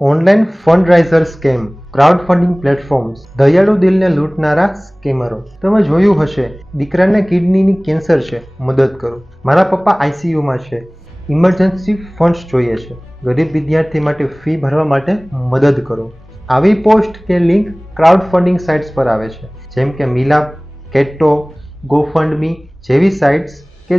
Online fundraiser scam. Crowd funding platforms. દયાળુ દિલને લૂંટનારા સ્કેમરો. તમે જોયું હશે, દીકરાને કિડનીની કેન્સર છે. મદદ કરો. મારા પપ્પા આઈસીયુમાં છે. ઇમરજન્સી ફંડ્સ જોઈએ છે. ગરીબ વિદ્યાર્થી માટે ફી ભરવા માટે મદદ કરો. આવી પોસ્ટ કે લિંક ક્રાઉડ ફંડિંગ સાઇટ્સ પર આવે છે. જેમ કે મિલાપ કેટો ગોફંડમી જેવી સાઇટ્સ કે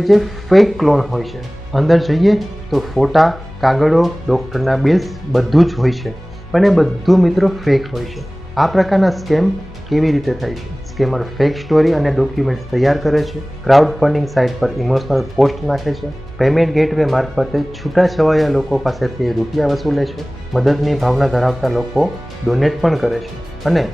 જે ફેક ક્લોન હોય છે. અંદર જઈએ તો ફોટા, કાગળો, ડૉક્ટરના બિલ્સ બધું જ હોય છે પણ એ બધું મિત્રો ફેક હોય છે. આ પ્રકારના સ્કેમ કેવી રીતે થાય છે? સ્કેમર ફેક સ્ટોરી અને ડોક્યુમેન્ટ્સ તૈયાર કરે છે ક્રાઉડ ફંડિંગ સાઇટ પર ઇમોશનલ પોસ્ટ નાખે છે પેમેન્ટ ગેટવે મારફતે છૂટાછવાયા લોકો પાસેથી રૂપિયા વસૂલે છે, મદદની ભાવના ધરાવતા લોકો ડોનેટ પણ કરે છે અને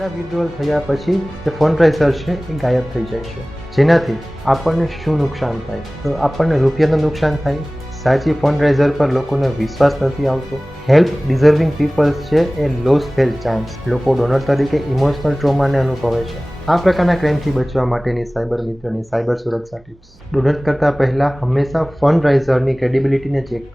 પૈસા વિડ્રોલ થયા પછી જે ફંડરાઇઝર છે એ ગાયબ થઈ જાય છે. જેનાથી આપણને શું નુકસાન થાય? તો આપણને રૂપિયાનું નુકસાન થાય. સાચી ફંડરાઇઝર પર લોકોને વિશ્વાસ નથી આવતો. હેલ્પ ડિઝર્વિંગ પીપલ્સ છે એ લોસ થયેલ ચાન્સ. લોકો ડોનર તરીકે ઇમોશનલ ટ્રોમાને અનુભવે છે. આ પ્રકારના ક્રાઇમથી બચવા માટેની સાયબર મિત્રની સાયબર સુરક્ષા ટિપ્સ. ડોનેટ કરતા પહેલા હંમેશા ફંડરાઇઝરની ક્રેડિબિલિટીને ચેક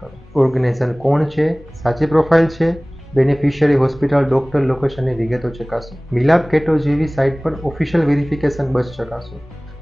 કરો. ઓર્ગેનાઇઝેશન કોણ છે? સાચી પ્રોફાઇલ છે? બેનિફિશિયરી હોસ્પિટલ ડોક્ટર લોકેશનની વિગતો ચકાસો. મિલાપ કેટો જેવી સાઇટ પર ઓફિશિયલ વેરિફિકેશન બસ ચકાસો.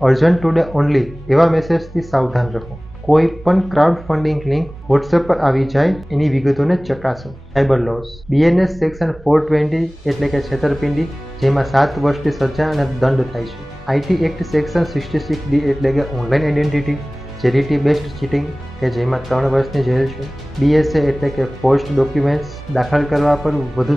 અર્જન્ટ ટુડે ઓનલી એવા મેસેજથી સાવધાન રહો. કોઈ પણ ક્રાઉડ ફંડિંગ લિંક વોટ્સએપ પર આવી જાય, એની વિગતોને ચકાસો. Cyber laws BNS section four twenty એટલે કે છેતરપિંડી, જેમાં સાત વર્ષની સજા અને દંડ થાય છે. IT act section sixty six D એટલે કે online identity charity based cheating, કે જેમાં ત્રણ વર્ષની જેલ છે. બીએસએ એટલે કે પોસ્ટ ડોક્યુમેન્ટ્સ દાખલ કરવા પર વધુ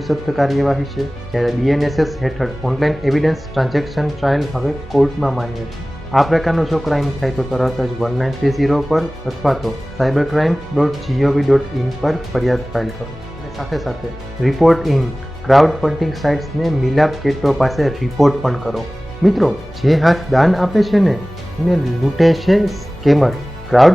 સખ્ત કાર્યવાહી છે, જ્યારે બીએનએસએસ હેઠળ ઓનલાઈન એવિડન્સ ટ્રાન્ઝેક્શન ટ્રાયલ હવે કોર્ટમાં માન્ય છે. આ પ્રકારનો જો ક્રાઇમ થાય તો તરત જ વન નાઇન થ્રી ઝીરો પર અથવા તો cyber crime dot GOV dot in પર ફરિયાદ ફાઇલ કરો. અને સાથે સાથે રિપોર્ટ ઇન ક્રાઉડ ફંડિંગ સાઇટ્સને મિલાપ કેટો પાસે રિપોર્ટ પણ કરો. મિત્રો, જે હાથ દાન આપે છે ને, એને લૂંટે છે સ્કેમર. ક્રાઉડ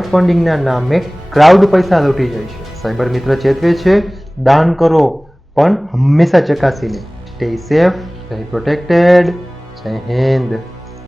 ફંડિંગના નામે ક્રાઉડ પૈસા લૂંટી જાય છે. સાયબર મિત્ર ચેતવે છે, દાન કરો, પણ હંમેશા ચકાસીને. Stay safe stay protected Jai Hind.